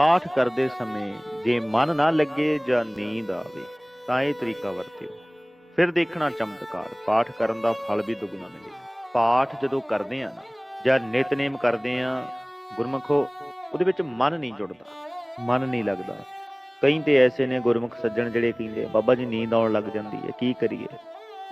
ਪਾਠ ਕਰਦੇ ਸਮੇਂ ਜੇ ਮਨ ਨਾ ਲੱਗੇ ਜਾਂ ਨੀਂਦ ਆਵੇ, ਤਾਂ ਇਹ ਤਰੀਕਾ ਵਰਤਿਓ। ਫਿਰ ਦੇਖਣਾ ਚਮਤਕਾਰ, ਪਾਠ ਕਰਨ ਦਾ ਫਲ ਵੀ ਦੁੱਗਣਾ ਮਿਲੇਗਾ ਪਾਠ ਜਦੋਂ ਕਰਦੇ ਆ ਨਾ, ਜਾਂ ਨਿਤਨੇਮ ਕਰਦੇ ਆ ਗੁਰਮਖੋ, ਉਹਦੇ ਵਿੱਚ ਮਨ ਨਹੀਂ ਜੁੜਦਾ, ਮਨ ਨਹੀਂ ਲੱਗਦਾ। ਕਈ ਤੇ ਐਸੇ ਨੇ ਗੁਰਮੁਖ ਸੱਜਣ ਜਿਹੜੇ ਕਹਿੰਦੇ, ਬਾਬਾ ਜੀ, ਨੀਂਦ ਆਉਣ ਲੱਗ ਜਾਂਦੀ ਹੈ, ਕੀ ਕਰੀਏ?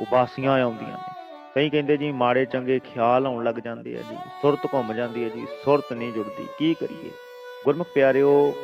ਉਬਾਸੀਆਂ ਆਉਂਦੀਆਂ ਨੇ। ਕਈ ਕਹਿੰਦੇ, ਜੀ, ਮਾੜੇ ਚੰਗੇ ਖਿਆਲ ਆਉਣ ਲੱਗ ਜਾਂਦੇ ਆ ਜੀ, ਸੁਰਤ ਘੁੰਮ ਜਾਂਦੀ ਹੈ ਜੀ, ਸੁਰਤ ਨਹੀਂ ਜੁੜਦੀ, ਕੀ ਕਰੀਏ? ਗੁਰਮੁਖ ਪਿਆਰਿਓ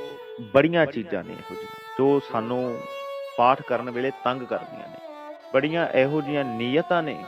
ਬੜੀਆਂ ਚੀਜ਼ਾਂ ਨੇ ਇਹੋ ਜਿਹੀਆਂ ਜੋ ਸਾਨੂੰ ਪਾਠ ਕਰਨ ਵੇਲੇ ਤੰਗ ਕਰਦੀਆਂ ਨੇ। ਬੜੀਆਂ ਇਹੋ ਜਿਹੀਆਂ ਨੀਅਤਾਂ ਨੇ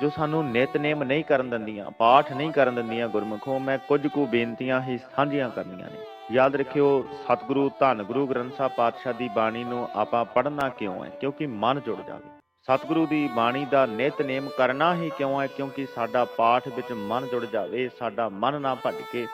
ਜੋ ਸਾਨੂੰ ਨਿਤਨੇਮ ਨਹੀਂ ਕਰਨ ਦਿੰਦੀਆਂ ਪਾਠ ਨਹੀਂ ਕਰਨ ਦਿੰਦੀਆਂ ਗੁਰਮੁਖੋਂ ਮੈਂ ਕੁਝ ਕੁ ਬੇਨਤੀਆਂ ਹੀ ਸਾਂਝੀਆਂ ਕਰਨੀਆਂ ਨੇ। ਯਾਦ ਰੱਖਿਓ ਸਤਿਗੁਰੂ ਧੰਨ ਗੁਰੂ ਗ੍ਰੰਥ ਸਾਹਿਬ ਪਾਤਸ਼ਾਹ ਦੀ ਬਾਣੀ ਨੂੰ ਆਪਾਂ ਪੜ੍ਹਨਾ ਕਿਉਂ ਹੈ? ਕਿਉਂਕਿ ਮਨ ਜੁੜ ਜਾਵੇ। ਸਤਿਗੁਰੂ ਦੀ ਬਾਣੀ ਦਾ ਨਿਤਨੇਮ ਕਰਨਾ ਹੀ ਕਿਉਂ ਹੈ? ਕਿਉਂਕਿ ਸਾਡਾ ਪਾਠ ਵਿੱਚ ਮਨ ਜੁੜ ਜਾਵੇ ਸਾਡਾ ਮਨ ਨਾ ਭਟਕੇ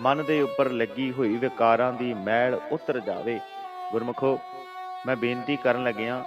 ਮਨ ਦੇ ਉੱਪਰ ਲੱਗੀ ਹੋਈ ਵਿਕਾਰਾਂ ਦੀ ਮੈਲ ਉਤਰ ਜਾਵੇ। ਗੁਰਮੁਖੋ, ਮੈਂ ਬੇਨਤੀ ਕਰਨ ਲੱਗਿਆ,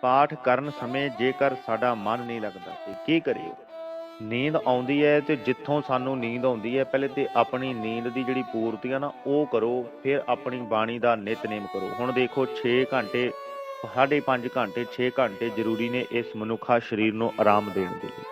ਪਾਠ ਕਰਨ ਸਮੇਂ ਜੇਕਰ ਸਾਡਾ ਮਨ ਨਹੀਂ ਲੱਗਦਾ ਤੇ ਕੀ ਕਰਿਓ? ਨੀਂਦ ਆਉਂਦੀ ਹੈ ਤੇ ਜਿੱਥੋਂ ਸਾਨੂੰ ਨੀਂਦ ਆਉਂਦੀ ਹੈ, ਪਹਿਲੇ ਤੇ ਆਪਣੀ ਨੀਂਦ ਦੀ ਜਿਹੜੀ ਪੂਰਤੀ ਆ ਨਾ, ਉਹ ਕਰੋ, ਫਿਰ ਆਪਣੀ ਬਾਣੀ ਦਾ ਨਿਤਨੇਮ ਕਰੋ। ਹੁਣ ਦੇਖੋ 6 ਘੰਟੇ, ਸਾਢੇ 5 ਘੰਟੇ 6 ਘੰਟੇ ਜ਼ਰੂਰੀ ਨੇ ਇਸ ਮਨੁੱਖਾ ਸਰੀਰ ਨੂੰ ਆਰਾਮ ਦੇਣ ਦੇ ਲਈ।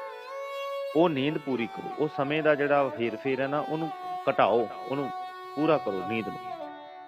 ਉਹ ਨੀਂਦ ਪੂਰੀ ਕਰੋ। ਉਹ ਸਮੇਂ ਦਾ ਜਿਹੜਾ ਫੇਰ-ਫੇਰ ਹੈ ਨਾ, ਉਹਨੂੰ ਘਟਾਓ, ਉਹਨੂੰ ਪੂਰਾ ਕਰੋ ਨੀਂਦ ਨੂੰ।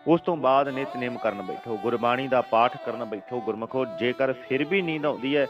ਉਸ ਤੋਂ ਬਾਅਦ ਨਿਤਨੇਮ ਕਰਨ ਬੈਠੋ, ਗੁਰਬਾਣੀ ਦਾ ਪਾਠ ਕਰਨ ਬੈਠੋ, ਗੁਰਮਖੋ, ਜੇਕਰ ਫਿਰ ਵੀ ਨੀਂਦ ਆਉਂਦੀ ਹੈ,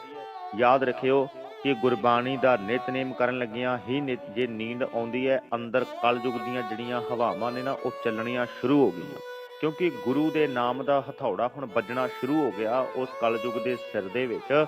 ਯਾਦ ਰੱਖਿਓ ਕਿ ਗੁਰਬਾਣੀ ਦਾ ਨਿਤਨੇਮ ਕਰਨ ਲੱਗਿਆਂ ਹੀ ਨਿਤ- ਜੇ ਨੀਂਦ ਆਉਂਦੀ ਹੈ, ਅੰਦਰ ਕਲਯੁਗ ਦੀਆਂ ਜਿਹੜੀਆਂ ਹਵਾਵਾਂ ਨੇ ਨਾ, ਉਹ ਚੱਲਣੀਆਂ ਸ਼ੁਰੂ ਹੋ ਗਈਆਂ। ਕਿਉਂਕਿ ਗੁਰੂ ਦੇ ਨਾਮ ਦਾ ਹਥੌੜਾ ਹੁਣ ਵੱਜਣਾ ਸ਼ੁਰੂ ਹੋ ਗਿਆ ਉਸ ਕਲਯੁਗ ਦੇ ਸਿਰ ਦੇ ਵਿੱਚ।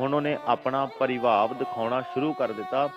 ਹੁਣ ਉਹਨੇ ਆਪਣਾ ਪਰਿਭਾਵ ਦਿਖਾਉਣਾ ਸ਼ੁਰੂ ਕਰ ਦਿੱਤਾ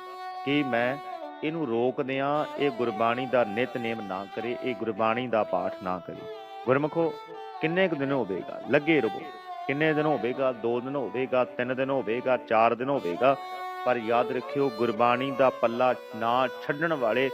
ਕਿ ਮੈਂ ਇਹਨੂੰ ਰੋਕ ਦਿਆਂ ਇਹ ਗੁਰਬਾਣੀ ਦਾ ਨਿਤਨੇਮ ਨਾ ਕਰੇ, ਇਹ ਗੁਰਬਾਣੀ ਦਾ ਪਾਠ ਨਾ ਕਰੇ। ਗੁਰਮਖੋ, ਕਿੰਨੇ ਕੁ ਦਿਨ ਹੋਵੇਗਾ? ਲੱਗੇ ਰਹੋ। ਕਿੰਨੇ ਦਿਨ ਹੋਵੇਗਾ? 2 ਦਿਨ ਹੋਵੇਗਾ? 3 ਦਿਨ ਹੋਵੇਗਾ? 4 ਦਿਨ ਹੋਵੇਗਾ? ਪਰ ਯਾਦ ਰੱਖਿਓ, ਗੁਰਬਾਣੀ ਦਾ ਪੱਲਾ ਨਾ ਛੱਡਣ ਵਾਲੇ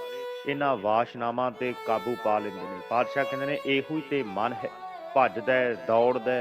ਇਹਨਾਂ ਵਾਸ਼ਨਾਵਾਂ ਤੇ ਕਾਬੂ ਪਾ ਲੈਂਦੇ ਨੇ। ਪਾਤਸ਼ਾਹ ਕਹਿੰਦੇ ਨੇ, ਇਹੋ ਹੀ ਤੇ ਮਨ ਹੈ। ਭੱਜਦਾ ਦੌੜਦਾ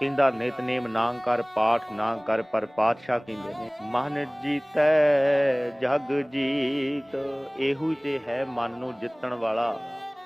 ਕਹਿੰਦਾ ਨਿਤਨੇਮ ਨਾ ਕਰ, ਪਾਠ ਨਾ ਕਰ, ਪਰ ਪਾਤਸ਼ਾਹ ਕਹਿੰਦੇ ਨੇ, ਮਨ ਜੀਤੈ, ਜਗ ਜੀਤ, ਇਹੋ ਤੇ ਹੈ ਮਨ ਨੂੰ ਜਿੱਤਣ ਵਾਲਾ।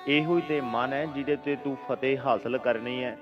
ਇਹੋ ਤੇ ਮਨ ਹੈ ਜਿਹਦੇ ਤੇ ਤੂੰ ਫਤਿਹ ਹਾਸਲ ਕਰਨੀ ਹੈ।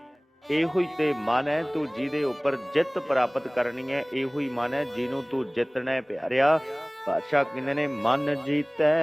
ਇਹੋ ਹੀ ਤੇ ਮਨ ਹੈ ਤੂੰ ਜਿਹਦੇ ਉੱਪਰ ਜਿੱਤ ਪ੍ਰਾਪਤ ਕਰਨੀ ਹੈ। ਇਹੋ ਹੀ ਮਨ ਹੈ ਜਿਹਨੂੰ ਤੂੰ ਜਿੱਤਣਾ ਹੈ, ਪਿਆਰਿਆ। ਪਾਤਸ਼ਾਹ ਕਹਿੰਦੇ ਨੇ, ਮਨ ਜੀਤੈ,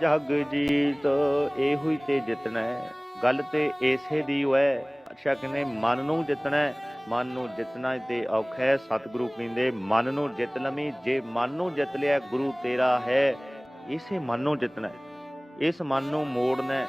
ਜਗ ਜੀਤ, ਇਹੋ ਹੀ ਤੇ ਜਿੱਤਣਾ ਹੈ। ਗੱਲ ਤੇ ਇਸੇ ਦੀ ਹੋਏ ਪਾਤਸ਼ਾਹ ਕਹਿੰਦੇ, ਮਨ ਨੂੰ ਜਿੱਤਣਾ, ਮਨ ਨੂੰ ਜਿੱਤਣਾ ਤੇ ਔਖਾ ਹੈ। ਸਤਿਗੁਰੂ ਕਹਿੰਦੇ, ਮਨ ਨੂੰ ਜਿੱਤ ਲਵੀਂ, ਜੇ ਮਨ ਨੂੰ ਜਿੱਤ ਲਿਆ, ਗੁਰੂ ਤੇਰਾ ਹੈ। ਇਸੇ ਮਨ ਨੂੰ ਜਿੱਤਣਾ। ਇਸ ਮਨ ਨੂੰ ਮੋੜਨਾ।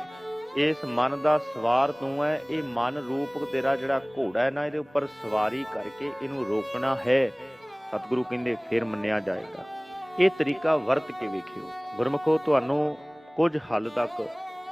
ਇਸ ਮਨ ਦਾ ਸਵਾਰ ਤੂੰ ਹੈ ਇਹ ਮਨ ਰੂਪ ਤੇਰਾ ਜਿਹੜਾ ਘੋੜਾ ਹੈ ਨਾ, ਇਹਦੇ ਉੱਪਰ ਸਵਾਰੀ ਕਰਕੇ ਇਹਨੂੰ ਰੋਕਣਾ ਹੈ। ਸਤਿਗੁਰੂ ਕਹਿੰਦੇ, ਫਿਰ ਮੰਨਿਆ ਜਾਏਗਾ। ਇਹ ਤਰੀਕਾ ਵਰਤ ਕੇ ਵੇਖਿਓ। ਗੁਰਮਖੋ, ਤੁਹਾਨੂੰ ਕੁਝ ਹੱਲ ਤੱਕ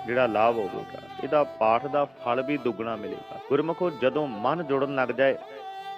ਜਿਹੜਾ ਲਾਭ ਹੋਵੇਗਾ, ਇਹਦਾ ਪਾਠ ਦਾ ਫਲ ਵੀ ਦੁੱਗਣਾ ਮਿਲੇਗਾ। ਗੁਰਮਖੋ, ਜਦੋਂ ਮਨ ਜੁੜਨ ਲੱਗ ਜਾਏ,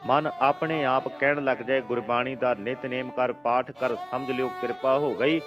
ਮਨ ਆਪਣੇ ਆਪ ਕਹਿਣ ਲੱਗ ਜਾਏ, ਗੁਰਬਾਣੀ ਦਾ ਨਿਤਨੇਮ ਕਰ, ਪਾਠ ਕਰ, ਸਮਝ ਲਿਓ, ਕਿਰਪਾ ਹੋ ਗਈ,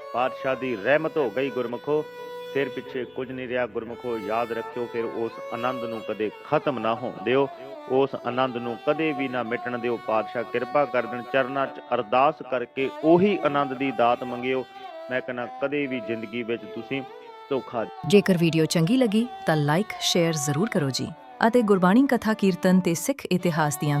ਪਾਤਸ਼ਾਹ ਦੀ ਰਹਿਮਤ ਹੋ ਗਈ ਗੁਰਮਖੋ ਫਿਰ ਪਿੱਛੇ ਕੁਝ ਨਹੀਂ ਰਿਹਾ, ਗੁਰਮਖੋ, ਯਾਦ ਰੱਖਿਓ, ਫਿਰ ਉਸ ਆਨੰਦ ਨੂੰ ਕਦੇ ਖਤਮ ਨਾ ਹੋਣ ਦਿਓ, ਉਸ ਆਨੰਦ ਨੂੰ ਕਦੇ ਵੀ ਨਾ ਮਿਟਣ ਦਿਓ, ਪਾਤਸ਼ਾਹ ਕਿਰਪਾ ਕਰ ਦੇਣ, ਚਰਨਾਂ 'ਚ ਅਰਦਾਸ ਕਰਕੇ ਉਹੀ ਆਨੰਦ ਦੀ ਦਾਤ ਮੰਗਿਓ, ਮੈਂ ਕਹਿੰਦਾ, ਕਦੇ ਵੀ ਜ਼ਿੰਦਗੀ ਵਿੱਚ ਤੁਸੀਂ ਧੋਖਾ ਜੇਕਰ ਵੀਡੀਓ ਚੰਗੀ ਲੱਗੀ ਤਾਂ ਲਾਈਕ ਸ਼ੇਅਰ ਜ਼ਰੂਰ ਕਰੋ ਜੀ। ਅਤੇ ਗੁਰਬਾਣੀ ਕਥਾ ਕੀਰਤਨ ਤੇ ਸਿੱਖ ਇਤਿਹਾਸ ਦੀਆਂ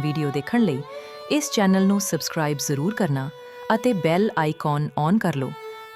ਵੀਡੀਓ ਦੇਖਣ ਲਈ ਇਸ ਚੈਨਲ ਨੂੰ ਸਬਸਕ੍ਰਾਈਬ ਜ਼ਰੂਰ ਕਰਨਾ ਅਤੇ ਬੈਲ ਆਈਕਨ ਔਨ ਕਰ ਲਓ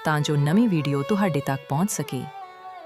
ਤਾਂ ਜੋ ਨਵੀਂ ਵੀਡੀਓ ਤੁਹਾਡੇ ਤੱਕ ਪਹੁੰਚ ਸਕੇ।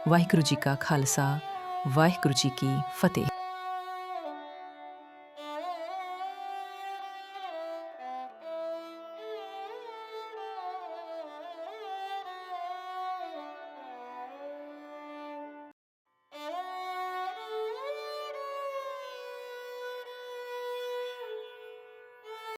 ਵਾਹਿਗੁਰੂ ਜੀ ਕਾ ਖਾਲਸਾ, ਵਾਹਿਗੁਰੂ ਜੀ ਕੀ ਫਤਿਹ।